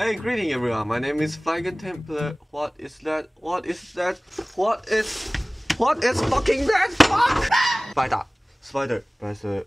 Hey, greeting everyone. My name is Flygon Templar. What is that? What is that? What is? What is fucking that? Fuck! Spider. Spider. Spider.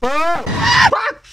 Fuck!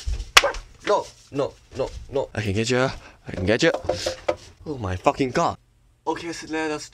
No, no, no, no. I can get you. I can get you. Oh my fucking god. Okay, so let us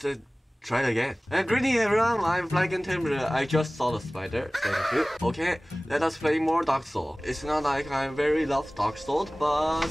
try it again. And greeting everyone, I'm Flygon Templar. I just saw the spider. Thank you. Okay, let us play more Dark Souls. It's not like I very love Dark Souls, but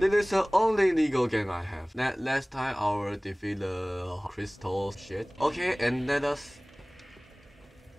this is the only legal game I have. That last time I will defeat the crystal shit. Okay, and let us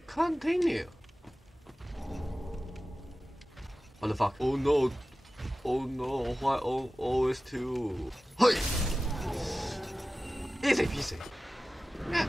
continue. What the fuck? Oh no. Oh no, why oh, always two? Hey! Easy peasy. Yeah.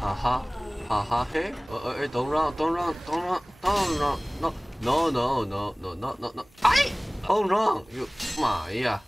Haha. Haha, hey. Uh, uh, don't run, don't run, don't run, don't run. No. No, no, no, no, no, no, no. I. Oh no! You. Maria.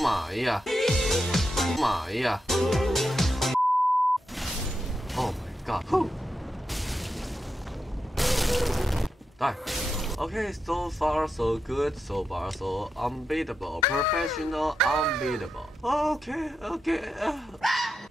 Maria. yeah. Oh my god. Whew. Die. Okay, so far so good, so far so unbeatable, professional unbeatable. Okay, okay. Uh,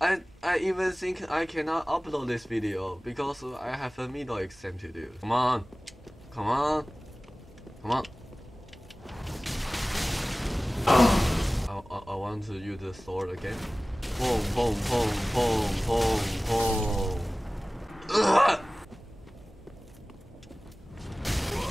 I I even think I cannot upload this video because I have a middle exam to do. Come on. Come on. Come on. I, I, I want to use the sword again. Boom, boom, boom, boom, boom, boom. Ugh!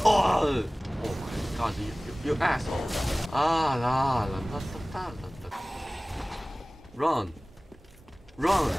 Oh! Oh my god, you, you, you asshole. Ah, la, la, la, la, la, la. Run. Run.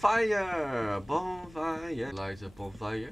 Bonfire! Bonfire! Like the bonfire?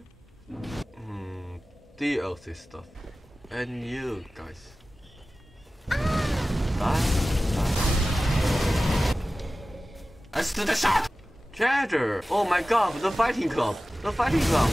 Hmm, DLC stuff. And you guys. Bye. Bye. Stood a shot! Treasure! Oh my god, the fighting club! The fighting club!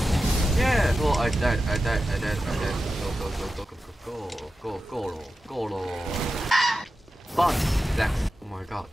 Yeah! Oh, I died, I died, I died, I died. Go, go, go, go, go, go, go, go, go, go, go. But, that's, oh my god.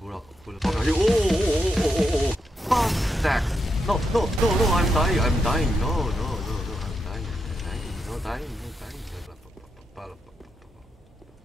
Who the, who the fuck are you? Oh, oh, oh, oh, oh, oh, oh. Fuck that. No, no, no, no, I'm dying, I'm dying. No, no, no, no, I'm dying, I'm dying, no dying, no dying.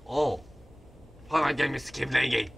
Oh. Why my game is keep lagging?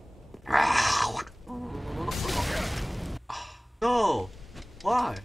No! Why?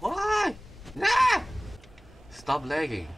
Why? Nah! Stop lagging.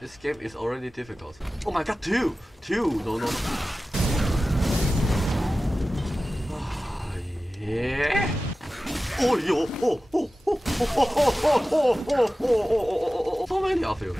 This game is already difficult. Oh my god, two! Two! No, no, no. Yeah. Oh yo! Oh oh oh oh oh oh oh oh oh oh So many of you.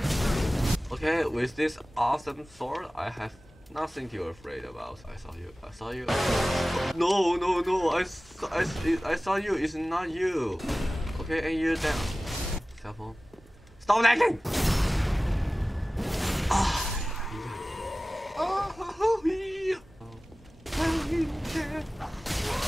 Okay, with this awesome sword, I have nothing to be afraid about. I saw you. I saw you. No, no, no. I, I, I saw you. It's not you. Okay, and you're down. Stop lagging! Ah. Oh, oh.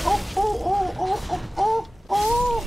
Oh, oh, oh, oh, oh, oh, Oh!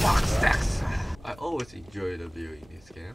Fuck sex! I always enjoy the view in this game.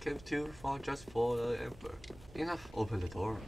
Came too far just for the emperor. Enough, open the door.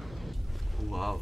Wow.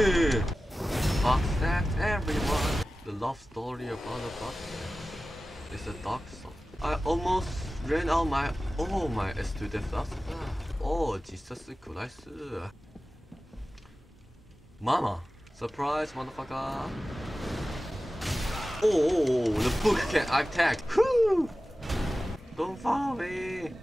Box that everyone. The love story about the box is a dark song. I almost ran out my oh my Estus flask. Oh Jesus Christ. Mama. Surprise motherfucker. Oh, the book can attack. Whew. Don't follow me.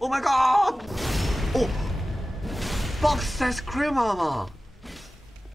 Oh my god. Oh. Box says cream mama.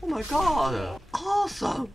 Oh my god! Awesome!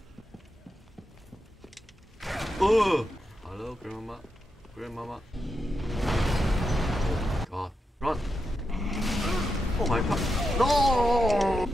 Oh! Hello, grandma. Grandmama. Oh my god. Run! Oh my god. No!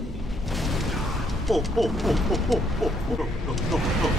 Oh, oh, oh, oh, oh, oh, oh, no, no, no, no,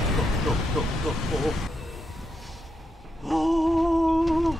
no, no, no, oh. Oh!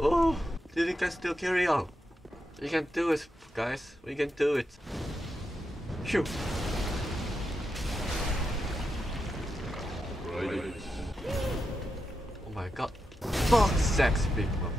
Oh! Did it guys still carry on? We can do it, guys. We can do it. Phew. Oh my god. Fuck sex, big mama.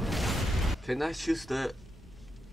Can I choose the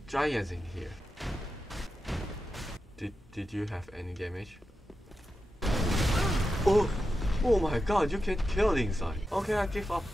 giants in here? Did did you have any damage? Oh oh my god, you can kill inside. Okay, I give up.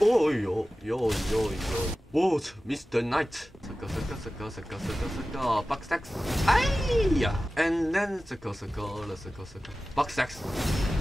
Oh yo yo yo yo. What, Mr. Knight? Circle, circle, circle, circle, circle, circle. Box stacks. Aye! And then circle, circle, circle, circle. Box stacks.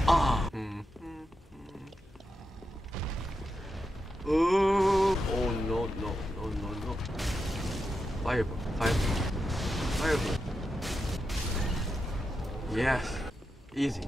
Ah. Mm, mm, mm. Oh, oh no, no, no, no, no. Fireball, fireball, fireball. Yes, easy.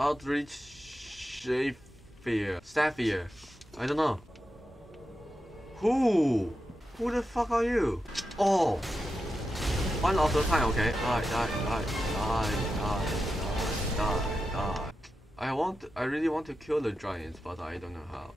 Outreach Shafir. Staffier. I don't know. Who? Who the fuck are you? Oh! One of the time, okay. Die, die, die, die, die, die, die, I want, I really want to kill the giants, but I don't know how.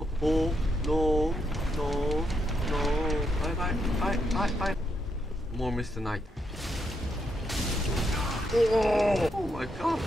Oh, oh no, no, no. Bye, bye, bye, bye, bye. More Mr. Knight. Oh, oh my god.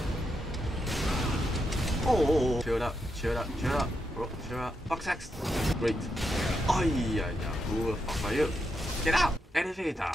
Oh, chill up, chill up, chill up, bro, chill up. Fuck sex. Great. Oh yeah, yeah. Who the fuck are you? Get out. Elevator.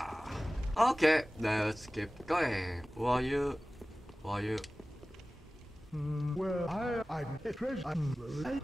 Okay, let's keep going. Who are you? Who are you? Mm, well, I, I'm a treasure. I'm,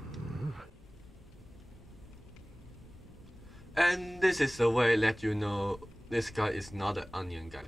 And this is the way let you know this guy is not an onion guy.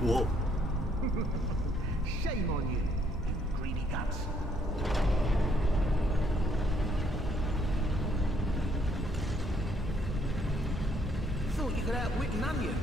Whoa. Shame on you, greedy guts. Thought you could outwit an onion.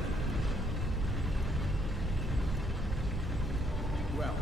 Well,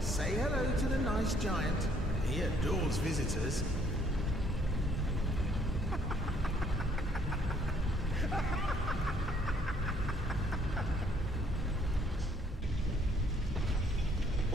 say hello to the nice giant. He adores visitors.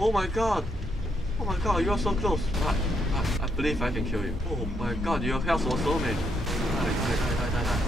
Oh my god! Oh my god, you are so close! I, I, I believe I can kill you. Oh my god, your health was so many. Die, die, die, die, die, die.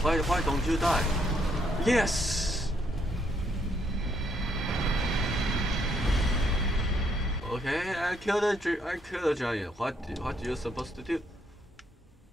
Why, why don't you die? Yes! Okay, I killed the gi- I killed the giant. What do, what you supposed to do?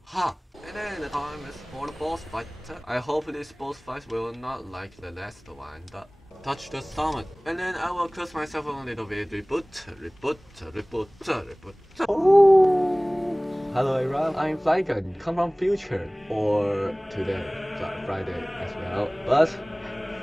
Ha! And then the time is for the boss fight. I hope this boss fight will not like the last one. That touch the stomach. And then I will curse myself a little bit. Reboot, reboot, reboot, reboot. Hello everyone, I'm Flygon, come from future or today, Friday as well. But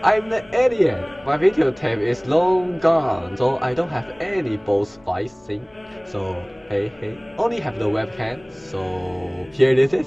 I'm the idiot. My videotape is long gone, so I don't have any boss fight scene. So hey hey, only have the webcam. So here this is.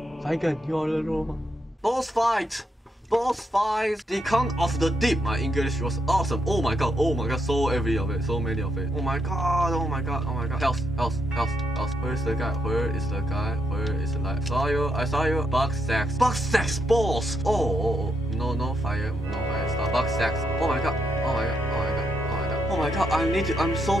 Flygon, you are the Roma. Boss fight. Boss fight! The Count of the Deep! My English was awesome! Oh my god, oh my god, so every of it, so many of it. Oh my god, oh my god, oh my god. Health, health, health, health. Where's the guy? Where is the guy? Where is the guy? Saw you, I saw you. Bug sex. Bug sex balls! Oh, oh, oh. No, no fire, no fire. Stop. Bug sex. Oh my god, oh my god, oh my god. Oh my god. Oh my god, I need to, I'm so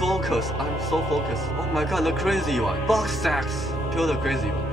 focused. I'm so focused. Oh my god, the crazy one. Bug sex. Kill the crazy one.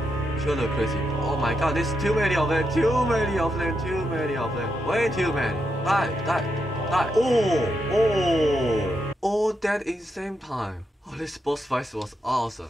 Crazy. Oh my god, there's too many of them. Too many of them. Too many of them. Way too many. Die, die, die. Oh, oh. All dead in same time. Oh, this boss fight was awesome.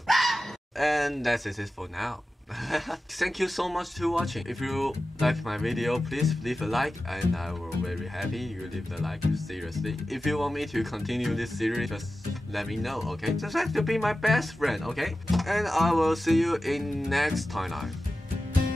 And that's it for now. Thank you so much to watching. If you like my video, please leave a like and I will very happy you leave the like seriously. If you want me to continue this series, just let me know, okay? Have to be my best friend, okay? And I will see you in next timeline.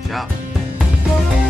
Ciao.